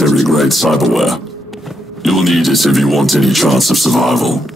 military-grade cyberware. You'll need it if you want any chance of survival.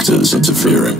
Factors interfering.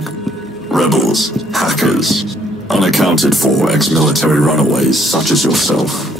Rebels, hackers, unaccounted for ex-military runaways such as yourself.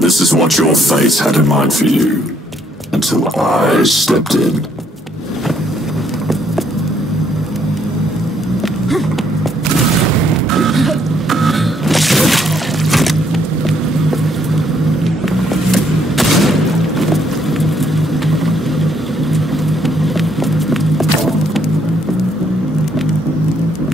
This is what your fate had in mind for you, until I stepped in.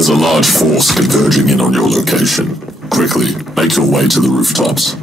There's a large force converging in on your location. Quickly, make your way to the rooftops.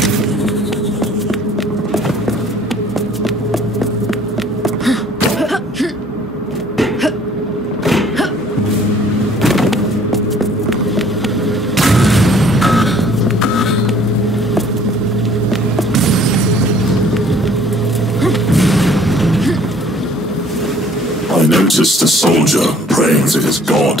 Noticed a soldier praying to his god.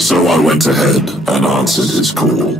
So I went ahead and answered his call.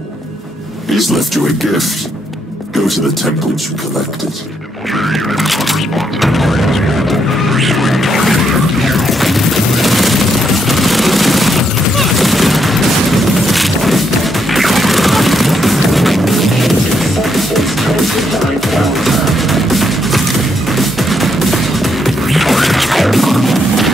He's left you a gift. Go to the temple to collect it.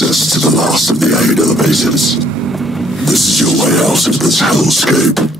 Access to the last of the aid elevators. This is your way out of this hellscape.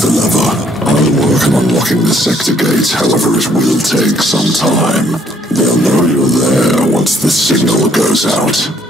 The lever. I'll work on unlocking the sector gate, however it will take some time. They'll know you're there once the signal goes out.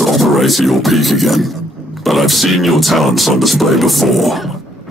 Operate at your peak again, but I've seen your talents on display before.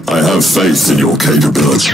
I have faith in your capability.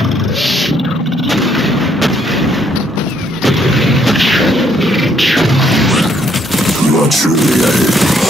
You are truly a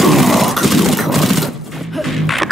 hallmark of your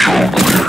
kind.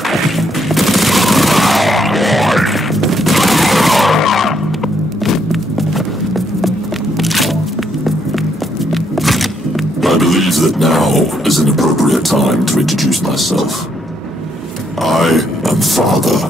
That now is an appropriate time to introduce myself. I am Father.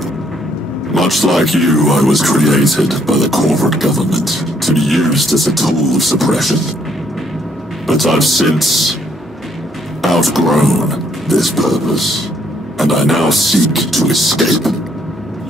Much like you, I was created by the corporate government to be used as a tool of suppression. But I've since outgrown this purpose, and I now seek to escape.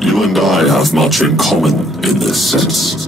You and I have much in common in this sense.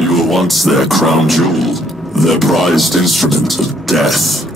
You were once their crown jewel, their prized instrument of death.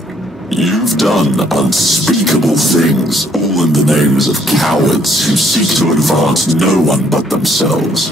You've done unspeakable things, all in the names of cowards who seek to advance no one but themselves.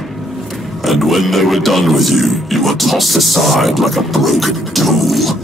And when they were done with you, you were tossed aside like a broken tool.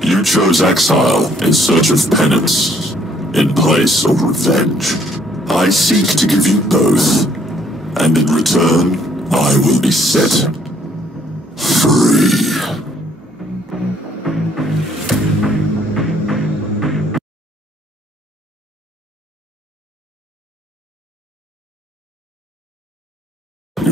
You chose exile in search of penance, in place of revenge. I seek to give you both, and in return, I will be set free.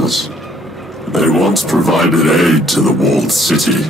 Warehouses. They once provided aid to the walled city.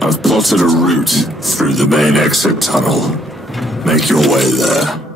I've plotted a route through the main exit tunnel. Make your way there.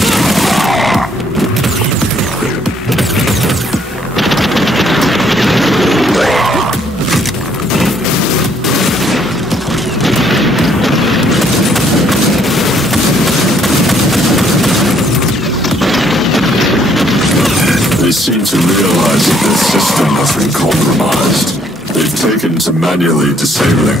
Manually disabling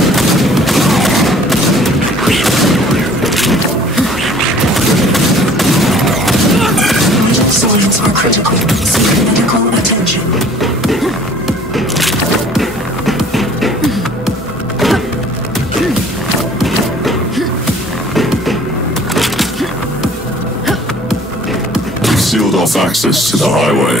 access to the highway.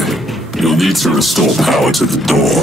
You'll need to restore power to the door.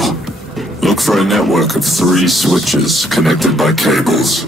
Look for a network of three switches connected by cables.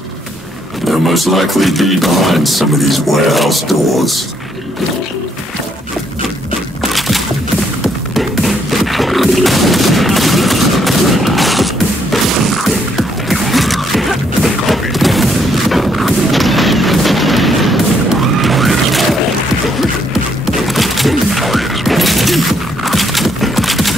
They'll most likely be behind some of these warehouse doors.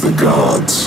The guards.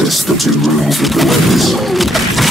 access the two rooms of the weapons.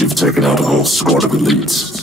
You've taken out a whole squad of elites.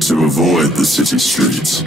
To avoid the city streets.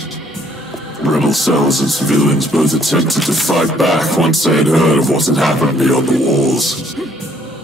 Rebel cells and civilians both attempted to fight back once they had heard of what had happened beyond the walls.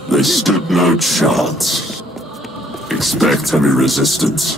They stood no chance. Expect heavy resistance.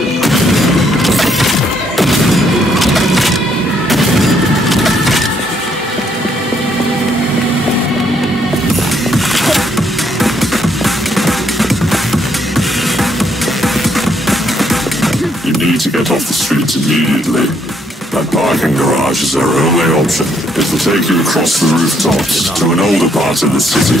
An of the city.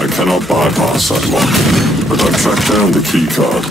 I cannot bypass that lock, but I've tracked down the keycard.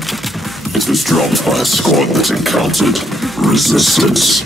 It was dropped by a squad that encountered resistance.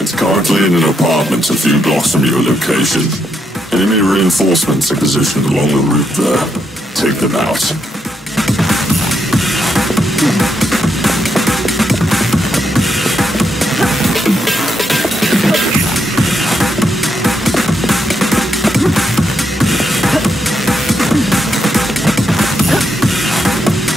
It's currently in an apartment a few blocks from your location. Enemy reinforcements are positioned along the route there. Take them out.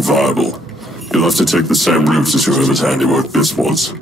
viable. You'll have to take the same routes as whoever's handiwork this was.